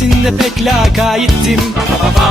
de pek lakayttim?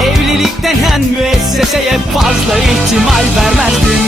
Evlilik denen müesseseye fazla ihtimal vermezdim.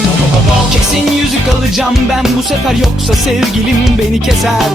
Kesin yüzük alacağım ben bu sefer yoksa sevgilim beni keser.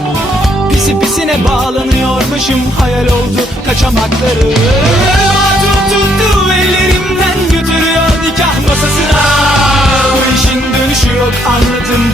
Pisi pisine bağlanıyor başım hayal oldu kaçamakları. Hatun tuttu ellerimden götürüyor nikah masasına. Bu işin dönüşü yok anladım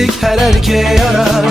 evlilik her erkeğe yarar.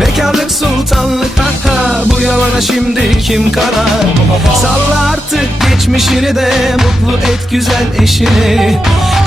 Bekarlık sultanlık ha ha bu yalana şimdi kim karar? Salla artık geçmişini de mutlu et güzel eşini.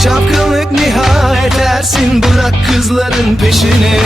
Çapkınlık nihayet ersin bırak kızların peşini.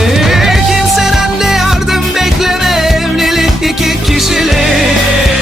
Kimseden de yardım bekleme evlilik iki kişilik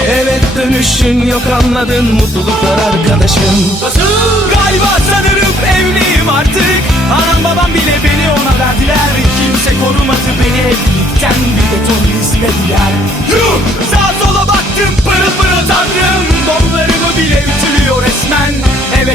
Evet dönüşün yok anladın mutluluklar arkadaşım. Galiba sanırım evliyim artık. Anam babam bile beni ona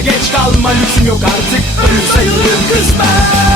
Geç kalma lüksüm yok artık. Ölü sayılırım kısmen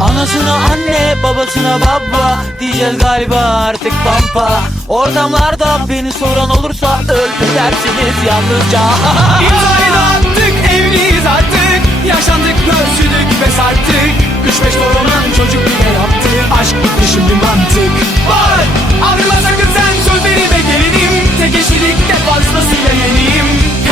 Anasına anne, babasına baba Diyeceğiz galiba artık pampa. Ortamlarda beni soran olursa Öldü dersiniz yalnızca. İmzayı da attık evliyiz artık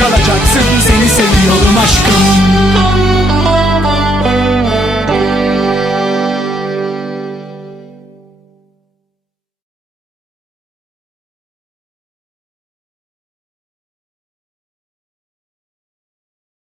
kalacaksın. Seni seviyorum aşkım.